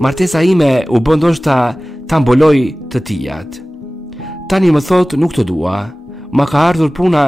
Martesa ime u bë ndoshta të mbulojë të tijat. Tani më thotë nuk të dua. Ma ka ardhur puna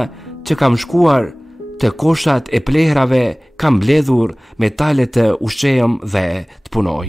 që kam shkuar te koshat e plehrave, kam mbledhur metale të ushqehem dhe të punoj.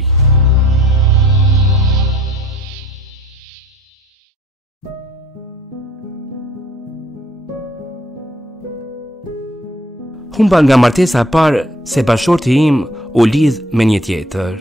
Humba nga martesa e parë se bashkëshorti im u lidh me një tjetër.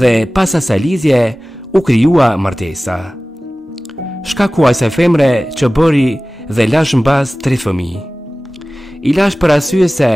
Dhe pas asaj lidhje u krijua martesa. Shkaku asaj femre që bëri dhe lash mbas tre fëmijë. I lash për arsye se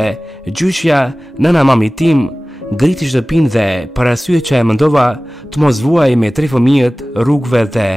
gjyshja nëna e mamit tim ngriti shtëpinë dhe për arsye që e mendova Të mos vuaj me tre fëmijët rrugëve dhe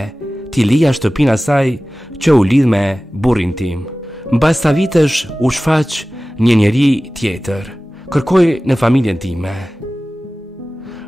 t'i lija shtëpinë asaj që u lidh me burrin tim. Mbas ca vitesh u shfaq një njeri tjetër. Kërkoi në familjen time.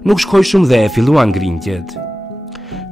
Nuk shkoi shumë dhe filluan grindjet.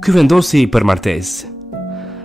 Ky vendosi për martesë.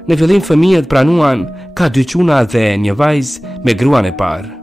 Në fillim fëmijët pranuan ka dy çuna dhe një vajzë me gruan e parë.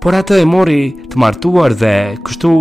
Por atë e mori të martuar dhe kështu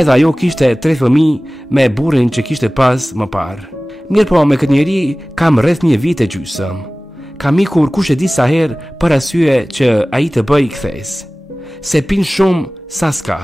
edhe ajo kishte tre fëmi me burrin që kishte pas më parë. Mirëpo me këtë njeri kam rreth një vit e gjysëm. Kam ikur kushedi sa herë për arsye që ai të bëjë kthesë. Se pin shumë sa s'ka.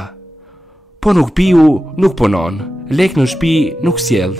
Po nuk piu, nuk punon, lek në shpi nuk sjell,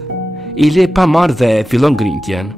i le pa marrë dhe fillon grindjen.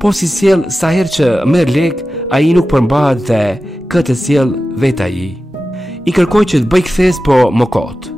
Po s'i sjell sa herë që merr lek, ai nuk përmbahet dhe këtë sjell vetë ai. I kërkoj që të bëjë kthesë po më kot,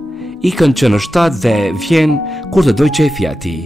ikën që në shtatë dhe vjen kur t'i dojë qejfi atij.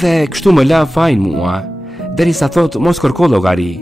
Dhe kështu më la fajin mua, derisa thotë mos kërko llogari,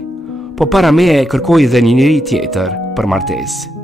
po para meje kërkoi dhe një njeri tjetër për martesë.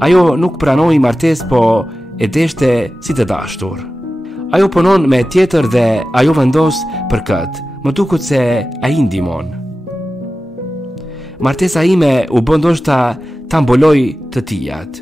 Ajo nuk pranoi martesë, po e deshte si të dashtur. Ajo punon me tjetër dhe ajo vendos për këtë. Më duket se ai ndihmon. Martesa ime u bë ndoshta të mbulojë të tijat.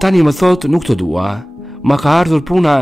Tani më thotë nuk të dua. Ma ka ardhur puna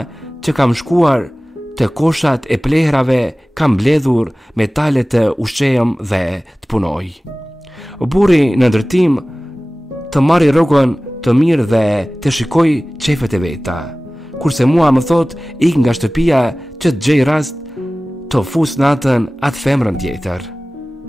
që kam shkuar te koshat e plehrave Kam mbledhur metale të ushqehem dhe të punoj. Burri në ndërtim të marrë rrogën të mirë dhe të shikojë qejfet e veta. Kurse mua më thotë, ik nga shtëpia që të gjejë rast të fusë natën atë femrën tjetër.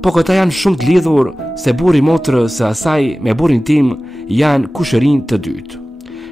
Po këta janë shumë të lidhur se burri i motrës së asaj me burrin tim janë kushërinj të dytë.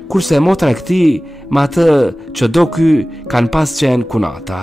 Kurse motra e këtij, me atë që do ky kanë pas qenë kunata.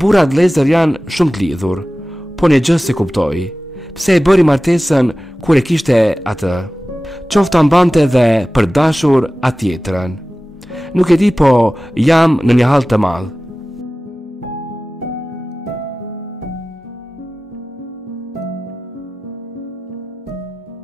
Burrat vëllezër janë shumë të lidhur, po një gjë s'e kuptoj, pse e bëri martesën kur e kishte atë, qoftë ta mbante dhe për dashur atë tjetrën. Nuk e di po jam në një hall të madh.